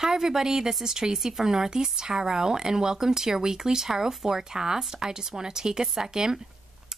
Hi, everybody. This is Tracy from Northeast Tarot, and welcome to your weekly tarot forecast. I just want to take a second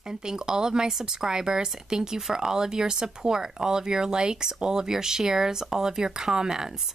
and thank all of my subscribers. Thank you for all of your support, all of your likes, all of your shares, all of your comments.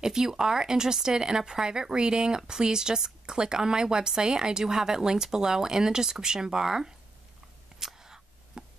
If you are interested in a private reading, please just click on my website. I do have it linked below in the description bar.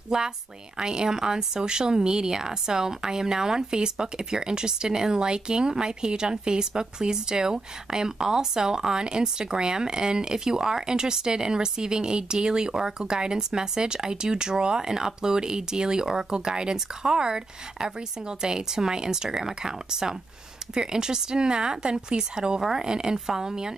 Lastly, I am on social media. So I am now on Facebook. If you're interested in liking my page on Facebook, please do. I am also on Instagram. And if you are interested in receiving a daily Oracle guidance message, I do draw and upload a daily Oracle guidance card every single day to my Instagram account. So if you're interested in that, then please head over and, and follow me on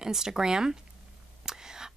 Instagram.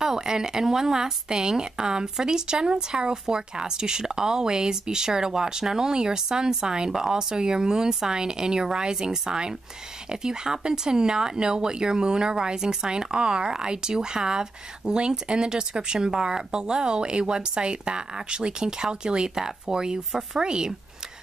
Oh, and, and one last thing. Um, for these general tarot forecasts, you should always be sure to watch not only your sun sign, but also your moon sign and your rising sign. If you happen to not know what your moon or rising sign are, I do have linked in the description bar below a website that actually can calculate that for you for free.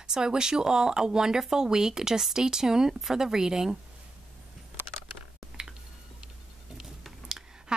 So I wish you all a wonderful week. Just stay tuned for the reading.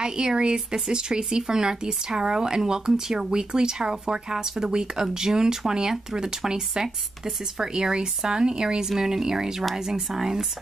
Hi Aries, this is Tracy from Northeast Tarot and welcome to your weekly tarot forecast for the week of June 20th through the 26th. This is for Aries Sun, Aries Moon, and Aries Rising signs.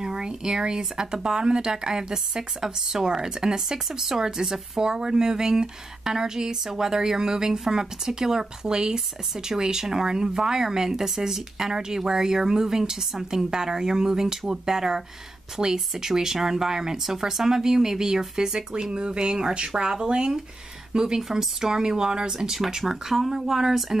All right, Aries, at the bottom of the deck, I have the Six of Swords. And the Six of Swords is a forward moving energy. So whether you're moving from a particular place, situation, or environment, this is energy where you're moving to something better. You're moving to a better place, situation, or environment. So for some of you, maybe you're physically moving or traveling moving from stormy waters into much more calmer waters. And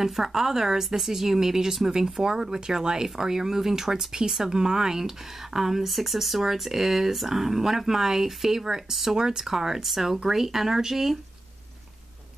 then for others, this is you maybe just moving forward with your life or you're moving towards peace of mind. Um, the Six of Swords is um, one of my favorite swords cards. So great energy.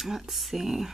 Let's see.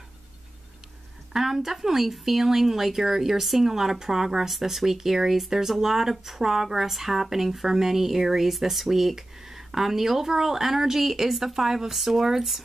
And I'm definitely feeling like you're you're seeing a lot of progress this week, Aries. There's a lot of progress happening for many Aries this week. Um, the overall energy is the Five of Swords.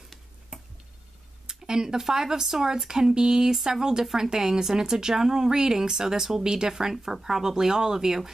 And the Five of Swords can be several different things, and it's a general reading, so this will be different for probably all of you.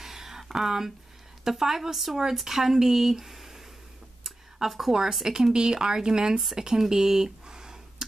Um, the Five of Swords can be, of course, it can be arguments, it can be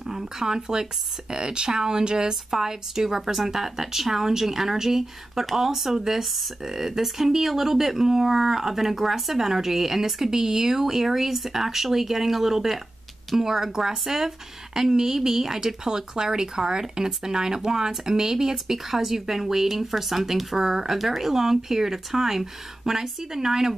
um, conflicts, uh, challenges. Fives do represent that that challenging energy, but also this uh, this can be a little bit more of an aggressive energy, and this could be you, Aries, actually getting a little bit more aggressive. And maybe I did pull a clarity card and it's the nine of wands. And maybe it's because you've been waiting for something for a very long period of time. When I see the nine of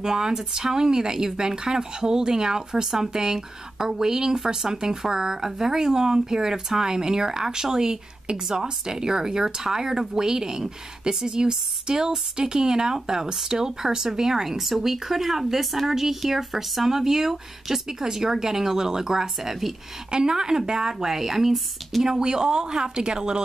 wands it's telling me that you've been kind of holding out for something or waiting for something for a very long period of time. And you're actually exhausted. You're you're tired of waiting. This is you still sticking it out though, still persevering. So we could have this energy here for some of you just because you're getting a little aggressive. And not in a bad way. I mean, you know, we all have to get a little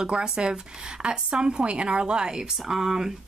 aggressive at some point in our lives. Um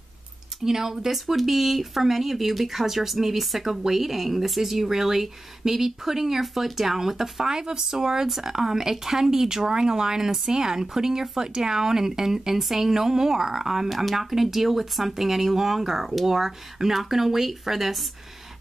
you know, this would be for many of you because you're maybe sick of waiting. This is you really maybe putting your foot down. With the Five of Swords, um, it can be drawing a line in the sand, putting your foot down and, and, and saying no more. Um, I'm not going to deal with something any longer, or I'm not going to wait for this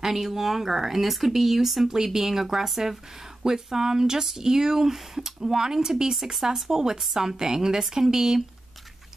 any longer. And this could be you simply being aggressive with um, just you wanting to be successful with something. This can be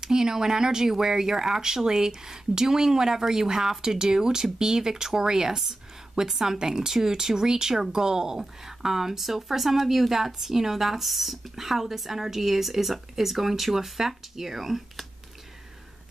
you know, an energy where you're actually doing whatever you have to do to be victorious with something to to reach your goal. Um, so for some of you that's you know that's how this energy is is is going to affect you.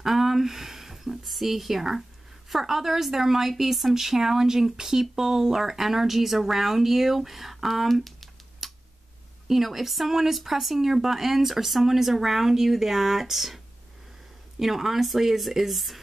Um, let's see here. For others there might be some challenging people or energies around you. Um, you know if someone is pressing your buttons or someone is around you that you know, honestly is is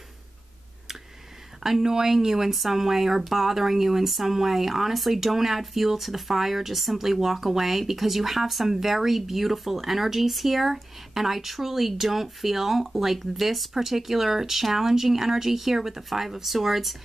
annoying you in some way or bothering you in some way, honestly, don't add fuel to the fire. Just simply walk away because you have some very beautiful energies here. And I truly don't feel like this particular challenging energy here with the Five of Swords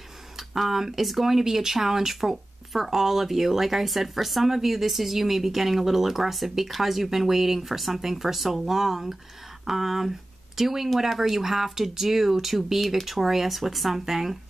um, is going to be a challenge for for all of you. Like I said, for some of you, this is you maybe getting a little aggressive because you've been waiting for something for so long. Um, doing whatever you have to do to be victorious with something.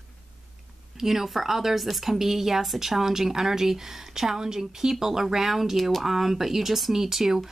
You know, for others, this can be, yes, a challenging energy, challenging people around you, um, but you just need to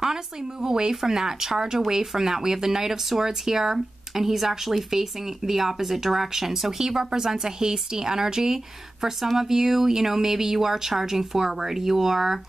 honestly move away from that, charge away from that. We have the Knight of Swords here, and he's actually facing the opposite direction. So he represents a hasty energy. For some of you, you know, maybe you are charging forward. You are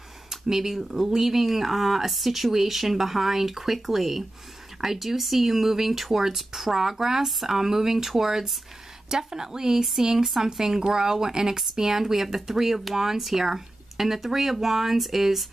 maybe leaving uh, a situation behind quickly. I do see you moving towards progress, um, moving towards definitely seeing something grow and expand. We have the Three of Wands here. And the Three of Wands is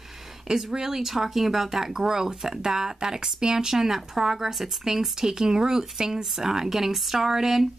is really talking about that growth, that that expansion, that progress. It's things taking root, things uh, getting started.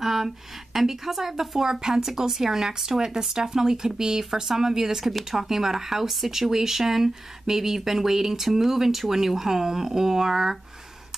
Um, and because I have the Four of Pentacles here next to it, this definitely could be, for some of you, this could be talking about a house situation. Maybe you've been waiting to move into a new home or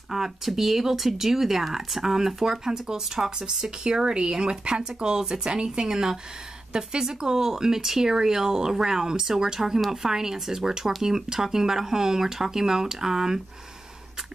uh, to be able to do that. Um, the Four of Pentacles talks of security, and with Pentacles, it's anything in the the physical material realm. So we're talking about finances. We're talking talking about a home. We're talking about um,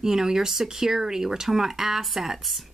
you know your security. We're talking about assets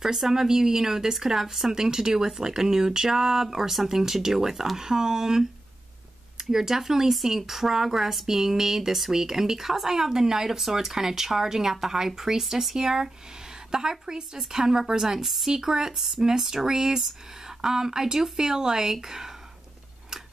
for some of you, you know, this could have something to do with like a new job or something to do with a home. You're definitely seeing progress being made this week. And because I have the Knight of Swords kind of charging at the High Priestess here, the High Priestess can represent secrets, mysteries. Um, I do feel like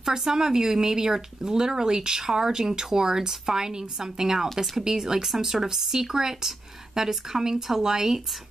for some of you, maybe you're literally charging towards finding something out. This could be like some sort of secret that is coming to light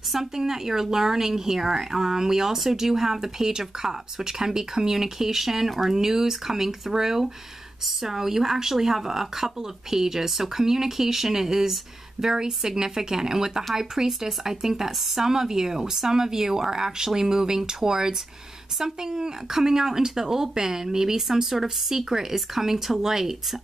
something that you're learning here. Um, we also do have the Page of Cups, which can be communication or news coming through. So you actually have a couple of pages. So communication is very significant. And with the High Priestess, I think that some of you, some of you are actually moving towards something coming out into the open. Maybe some sort of secret is coming to light.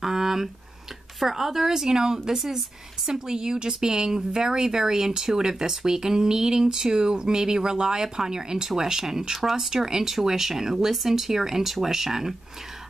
Um, for others, you know, this is simply you just being very, very intuitive this week and needing to maybe rely upon your intuition. Trust your intuition. Listen to your intuition.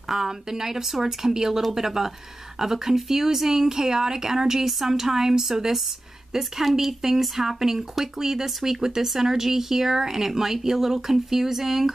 Um, the Knight of Swords can be a little bit of a of a confusing, chaotic energy sometimes. So this this can be things happening quickly this week with this energy here, and it might be a little confusing.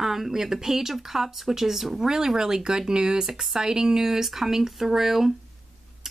Um, we have the Page of Cups, which is really, really good news, exciting news coming through.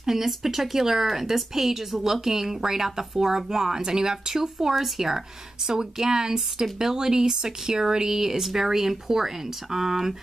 And this particular, this page is looking right at the Four of Wands. And you have two fours here. So again, stability, security is very important. Um,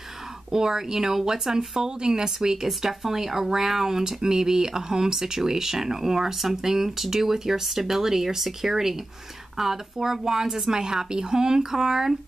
or, you know, what's unfolding this week is definitely around maybe a home situation or something to do with your stability, your security. Uh, the Four of Wands is my happy home card.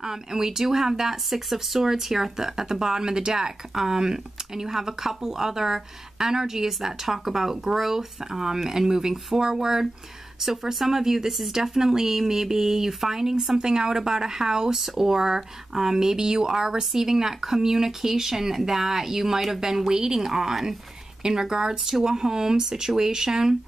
Um, and we do have that Six of Swords here at the, at the bottom of the deck. Um, and you have a couple other energies that talk about growth um, and moving forward. So for some of you, this is definitely maybe you finding something out about a house or um, maybe you are receiving that communication that you might have been waiting on in regards to a home situation.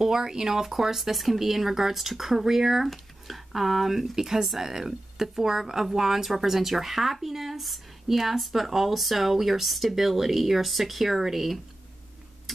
Or, you know, of course, this can be in regards to career um, because uh, the Four of Wands represents your happiness, yes, but also your stability, your security,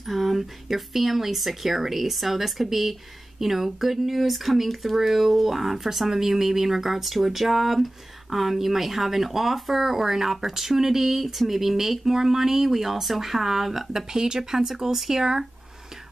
um, your family security. So this could be, you know, good news coming through uh, for some of you, maybe in regards to a job. Um, you might have an offer or an opportunity to maybe make more money. We also have the Page of Pentacles here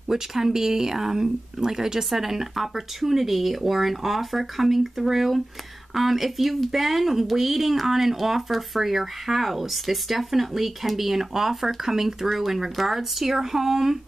which can be, um, like I just said, an opportunity or an offer coming through. Um, if you've been waiting on an offer for your house, this definitely can be an offer coming through in regards to your home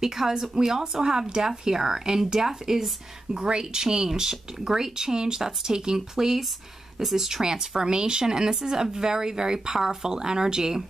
because we also have death here and death is great change great change that's taking place this is transformation and this is a very very powerful energy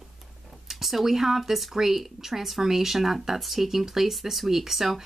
so we have this great transformation that that's taking place this week. So,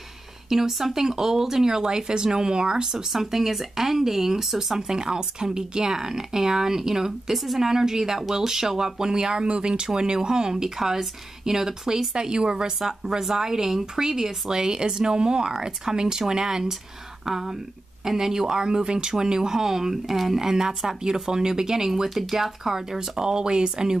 you know, something old in your life is no more. So something is ending so something else can begin. And, you know, this is an energy that will show up when we are moving to a new home because, you know, the place that you were resi residing previously is no more. It's coming to an end. Um, and then you are moving to a new home and and that's that beautiful new beginning with the death card there's always a new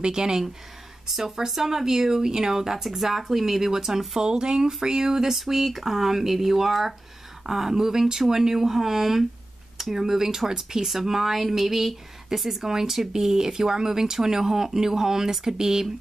beginning so for some of you you know that's exactly maybe what's unfolding for you this week um, maybe you are uh, moving to a new home you're moving towards peace of mind maybe this is going to be if you are moving to a new home new home this could be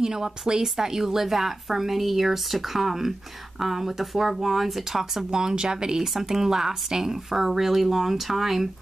you know, a place that you live at for many years to come. Um, with the Four of Wands, it talks of longevity, something lasting for a really long time.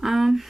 Um,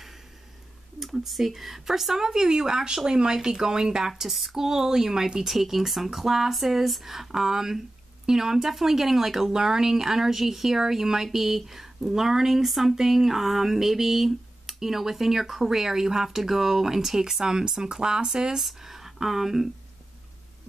let's see. For some of you, you actually might be going back to school. You might be taking some classes. Um, you know, I'm definitely getting like a learning energy here. You might be learning something. Um, maybe, you know, within your career, you have to go and take some some classes. Um,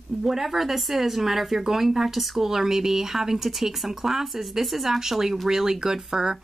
whatever this is, no matter if you're going back to school or maybe having to take some classes, this is actually really good for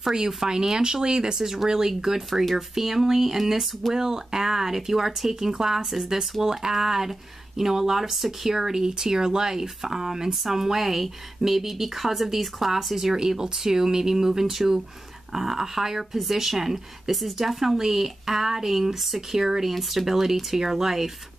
for you financially. This is really good for your family and this will add if you are taking classes, this will add you know, a lot of security to your life um, in some way. Maybe because of these classes, you're able to maybe move into uh, a higher position. This is definitely adding security and stability to your life.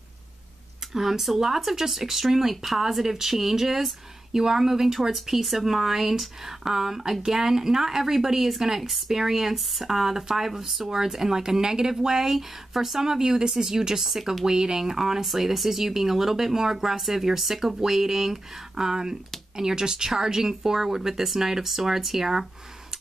Um, so lots of just extremely positive changes. You are moving towards peace of mind. Um, again, not everybody is going to experience uh, the Five of Swords in like a negative way. For some of you, this is you just sick of waiting. Honestly, this is you being a little bit more aggressive. You're sick of waiting um, and you're just charging forward with this Knight of Swords here.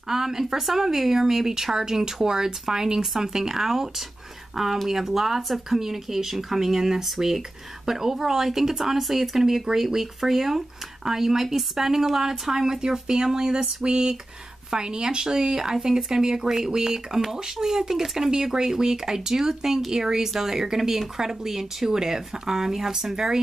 Um, and for some of you, you're maybe charging towards finding something out. Um, we have lots of communication coming in this week. But overall, I think it's honestly, it's going to be a great week for you. Uh, you might be spending a lot of time with your family this week. Financially, I think it's going to be a great week. Emotionally, I think it's going to be a great week. I do think, Aries, though, that you're going to be incredibly intuitive. Um, you have some very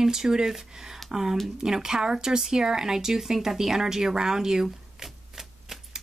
intuitive, um, you know, characters here, and I do think that the energy around you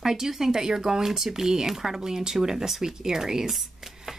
I do think that you're going to be incredibly intuitive this week, Aries.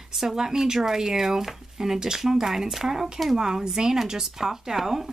So let me draw you an additional guidance card. Okay, wow, Zana just popped out.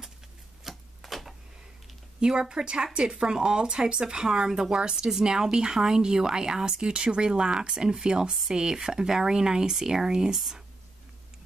You are protected from all types of harm. The worst is now behind you. I ask you to relax and feel safe. Very nice, Aries.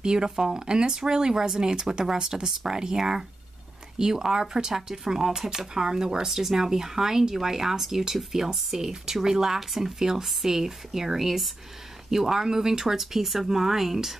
Beautiful. And this really resonates with the rest of the spread here. You are protected from all types of harm. The worst is now behind you. I ask you to feel safe, to relax and feel safe, Aries. You are moving towards peace of mind.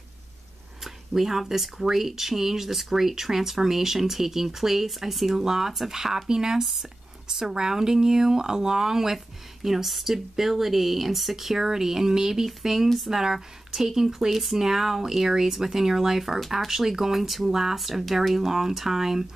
We have this great change, this great transformation taking place. I see lots of happiness surrounding you along with you know stability and security and maybe things that are taking place now aries within your life are actually going to last a very long time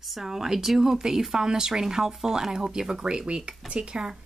so i do hope that you found this reading helpful and i hope you have a great week take care